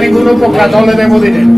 ninguno porque no le demos dinero.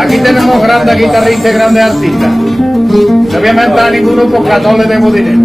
Aquí tenemos grandes guitarristas y grandes artistas. No voy a mentar a ninguno porque no le demos dinero.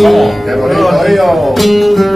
¿Cómo? ¡Qué bonito,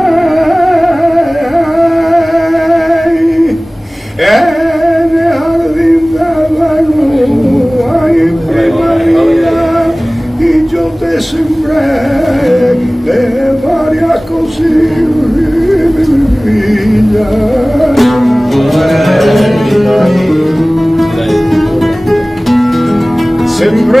cosillas. Sembré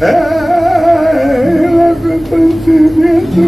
el arrepentimiento.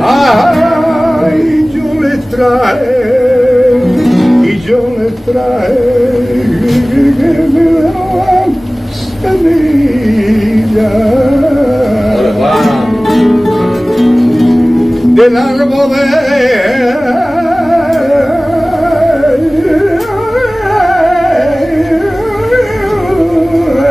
Ay, yo le trae, y yo le del árbol de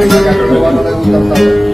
El no le gusta.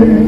away.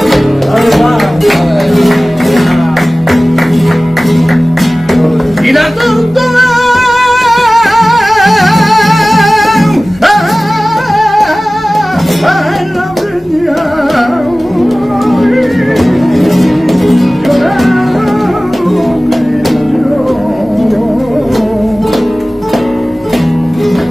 y la tortuga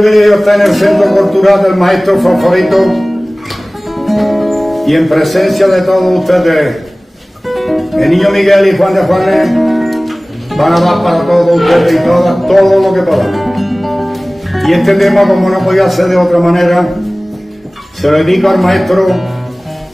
privilegio estar en el Centro Cultural del Maestro Favorito y en presencia de todos ustedes. El niño Miguel y Juan de Juanes van a dar para todos ustedes y todas todo lo que puedan. Y este tema, como no podía ser de otra manera, se lo dedico al maestro,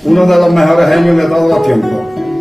uno de los mejores genios de todos los tiempos.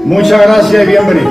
Muchas gracias y bienvenido.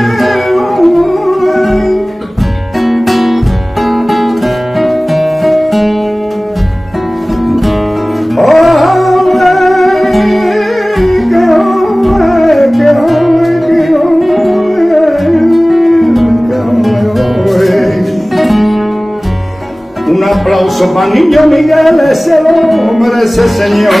Para niño Miguel, ese lo merece, señores.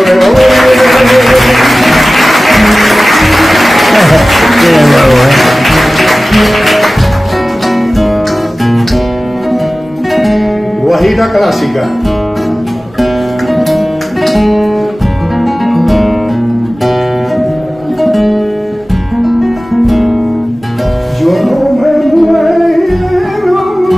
Guajira clásica.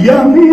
Yummy!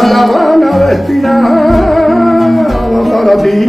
Habana destinada para ti.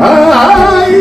Ay,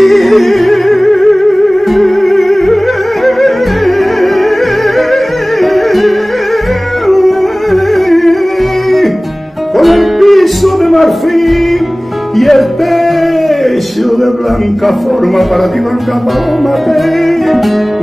y el techo de blanca forma para ti, blanca paloma,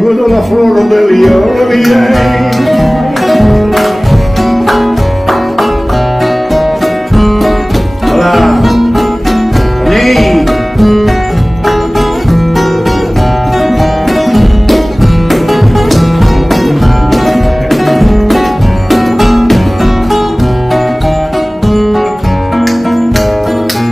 luego la flor de violín.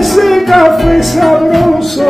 Ese café sabroso,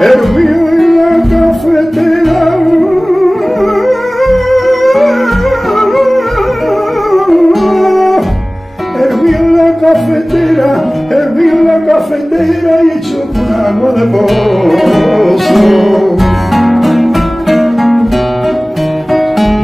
hervido en la cafetera. Hervido en la cafetera, hervido en la cafetera y hecho con agua de pozo.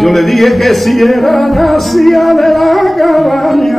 Yo le dije que si era nacía de la cabaña,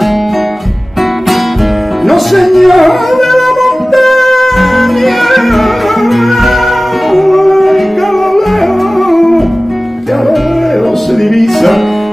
no señor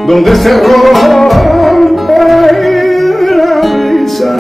donde se rompe la brisa,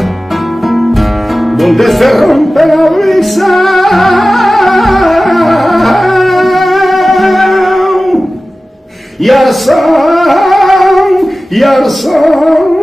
donde se rompe la brisa. y al sol, y al sol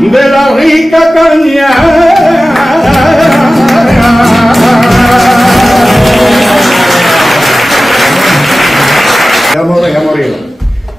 de la rica caña.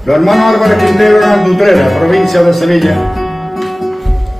Los hermanos Álvarez Quintero eran de Utrera, provincia de Sevilla.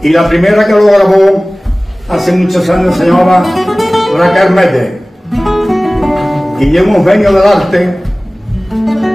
Y la primera que lo grabó hace muchos años se llamaba Raquel Méndez. Y es un genio del arte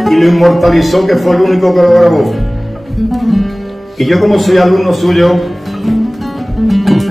y lo inmortalizó que fue el único que lo grabó. Y yo como soy alumno suyo,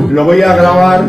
lo voy a grabar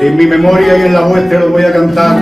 en mi memoria y en la vuestra lo voy a cantar.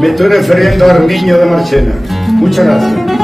Me estoy refiriendo al niño de Marchena. Muchas gracias.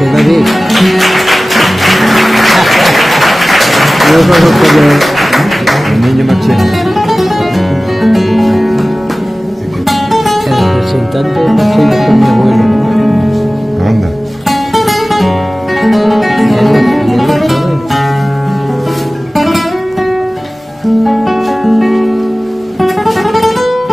David. Yo conozco de- El niño el representante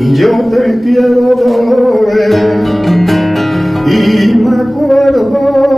Y yo te quiero dolores y me acuerdo.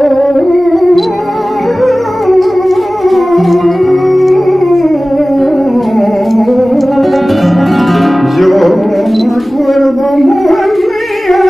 Yo me acuerdo, mujer mía,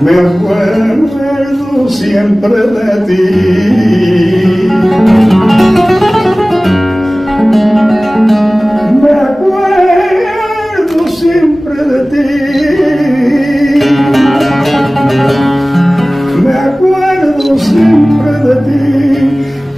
me acuerdo siempre de ti.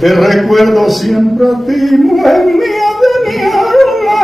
Te recuerdo siempre a ti, mujer mía de mi alma.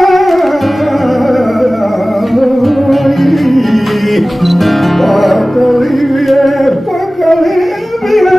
Para alivie, para alivie,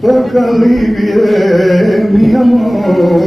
para alivie mi amor.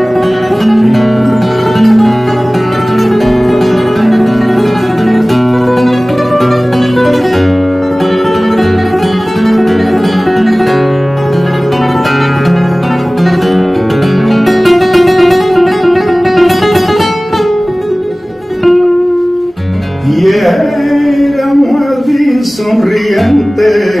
Y era jardín sonriente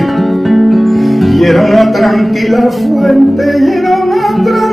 y era una tranquila fuente y era una tranquila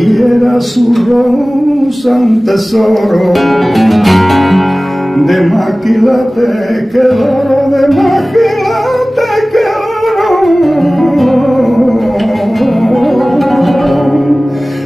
Y era su rosa un tesoro de maquilate que oro, de maquilate que oro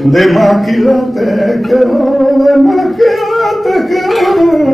de maquilate que oro, de maquilate que oro.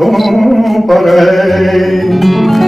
Oh, paré.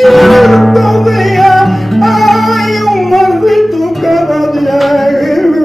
Cierto día, hay un maldito caballero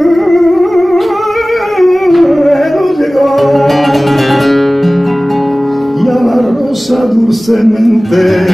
llegó. Y a la rosa dulcemente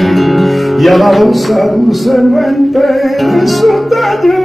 y a la rosa dulcemente de su tallo.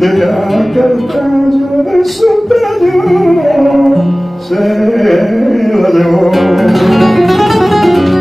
De aquel tallo de su tallo se León.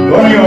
Coño.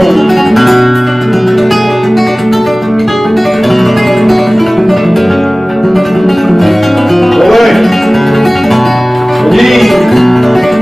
Thank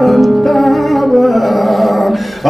cantaba a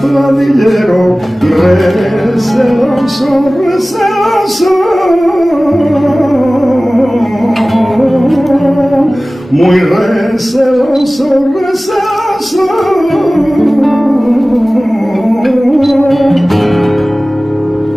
pladillero receloso, receloso. Muy receloso, receloso.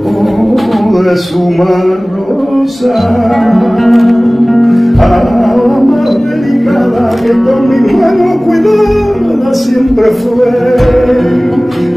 Oh, de su mano rosa con mi mano cuidó la siempre fue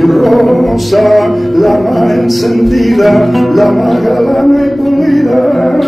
rosa, la más encendida, la más galana y pulida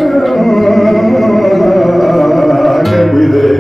que cuidé.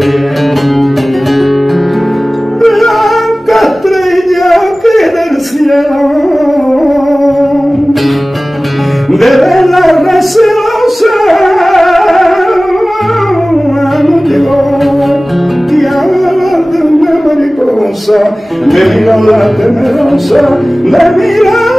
Blanca estrella que del cielo de verla temerosa, me mira la temerosa, me mira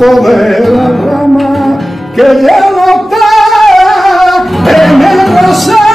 cortó de la rama? Que ya no está en el rosario